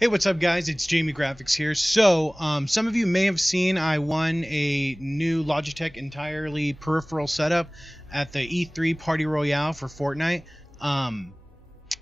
Hey, what's up, guys? It's Jamie Graphics here. So, um, some of you may have seen I won a new Logitech entirely peripheral setup at the E3 Party Royale for Fortnite. Um,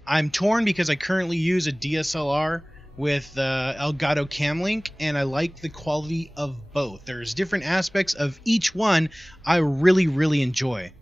I'm torn because I currently use a DSLR with uh, Elgato Camlink, and I like the quality of both. There's different aspects of each one I really, really enjoy.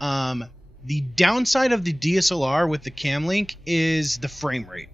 Um, the downside of the DSLR with the Camlink is the frame rate.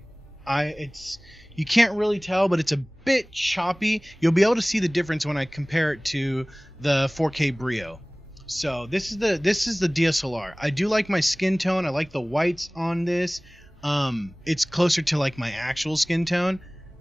I it's you can't really tell, but it's a bit choppy. You'll be able to see the difference when I compare it to the 4K Brio. So this is the this is the DSLR. I do like my skin tone. I like the whites on this. Um, it's closer to like my actual skin tone.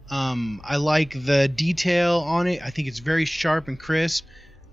Um, I like the detail on it. I think it's very sharp and crisp.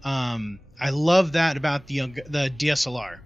Um, I love that about the the DSLR.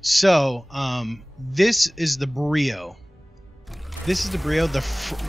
So um, this is the Brio. This is the Brio. The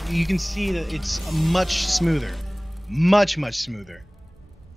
you can see that it's much smoother, much much smoother.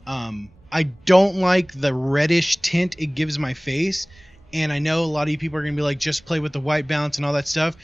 Um, I don't like the reddish tint it gives my face, and I know a lot of you people are gonna be like, just play with the white balance and all that stuff.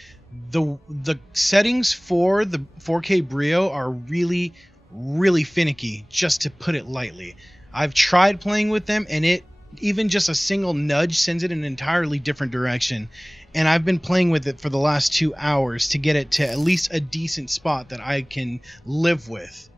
The the settings for the 4K Brio are really really finicky, just to put it lightly. I've tried playing with them, and it even just a single nudge sends it in an entirely different direction and I've been playing with it for the last two hours to get it to at least a decent spot that I can live with.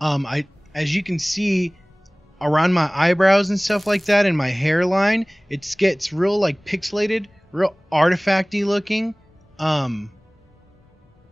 Um, I, as you can see, around my eyebrows and stuff like that, and my hairline, it gets real like pixelated, real artifacty looking. Um,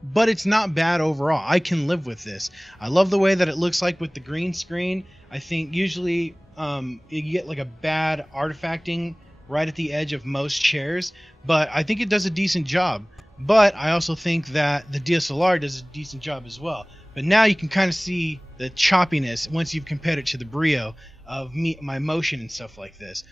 but it's not bad overall. I can live with this. I love the way that it looks like with the green screen. I think usually um, you get like a bad artifacting right at the edge of most chairs, but I think it does a decent job. But I also think that the DSLR does a decent job as well. But now you can kind of see the choppiness once you've compared it to the Brio of me, my motion and stuff like this.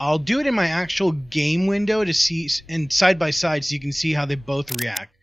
I'll do it in my actual game window to see and side by side so you can see how they both react.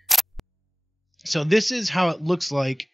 So this is how it looks like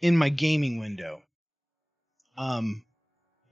in my gaming window. Um,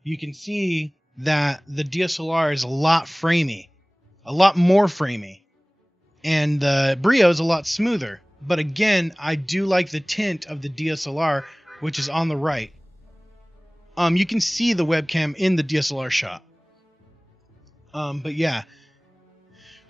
you can see that the DSLR is a lot framey, a lot more framey, and the Brio is a lot smoother. But again, I do like the tint of the DSLR, which is on the right. Um, you can see the webcam in the DSLR shot. Um, but yeah,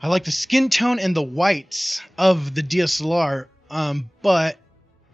I like the skin tone and the whites of the DSLR. Um, but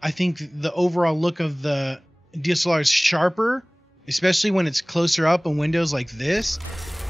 I think the overall look of the DSLR is sharper especially when it's closer up in windows like this.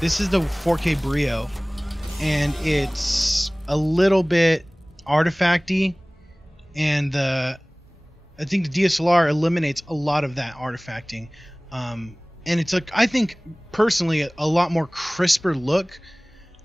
This is the 4K Brio, and it's a little bit artifacty, and the I think the DSLR eliminates a lot of that artifacting, um, and it's like I think personally a, a lot more crisper look.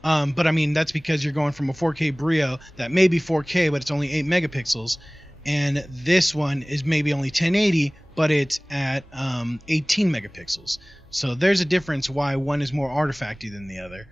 Um, but I mean that's because you're going from a 4K Brio that may be 4K, but it's only 8 megapixels, and this one is maybe only 1080 but it's at um, 18 megapixels. So there's a difference why one is more artifacty than the other.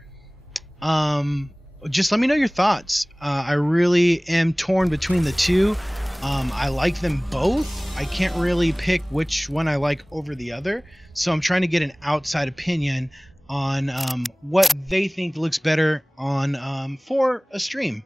Um, just let me know your thoughts. Uh, i really am torn between the two. Um, i like them both. I can't really pick which one i like over the other. So i'm trying to get an outside opinion on um, what they think looks better on um, for a stream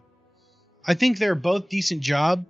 i think they're both decent job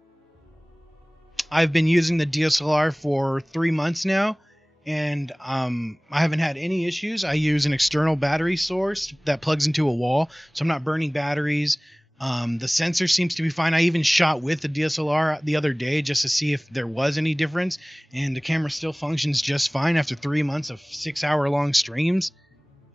I've been using the DSLR for three months now, and um, I haven't had any issues. I use an external battery source that plugs into a wall, so I'm not burning batteries. Um, the sensor seems to be fine. I even shot with the DSLR the other day just to see if there was any difference, and the camera still functions just fine after three months of six hour long streams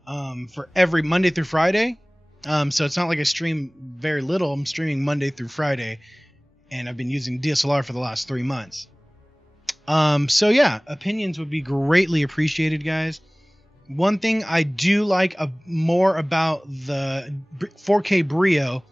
um, for every Monday through Friday. Um, so it's not like I stream very little. I'm streaming Monday through Friday, and I've been using DSLR for the last three months. Um, so yeah, opinions would be greatly appreciated, guys. One thing I do like a, more about the 4K Brio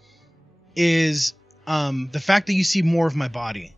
is um, the fact that you see more of my body.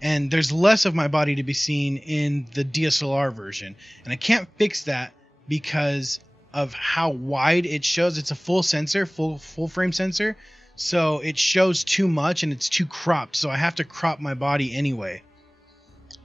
And there's less of my body to be seen in the DSLR version. And I can't fix that because of how wide it shows. It's a full sensor, full full frame sensor. So it shows too much and it's too cropped. So I have to crop my body anyway.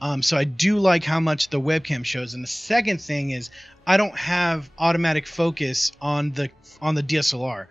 Um, so I do like how much the webcam shows. And the second thing is I don't have automatic focus on the on the DSLR.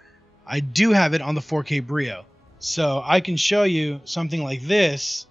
I do have it on the 4K Brio. So I can show you something like this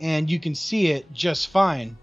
and you can see it just fine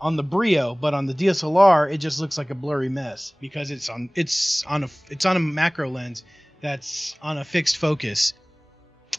on the Brio, but on the DSLR it just looks like a blurry mess because it's on it's on a it's on a macro lens that's on a fixed focus.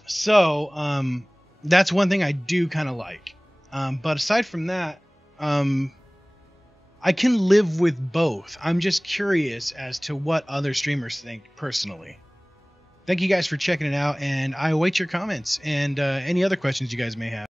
So um, that's one thing I do kind of like. Um, but aside from that, um, I can live with both. I'm just curious as to what other streamers think personally. Thank you guys for checking it out, and I await your comments and uh, any other questions you guys may have.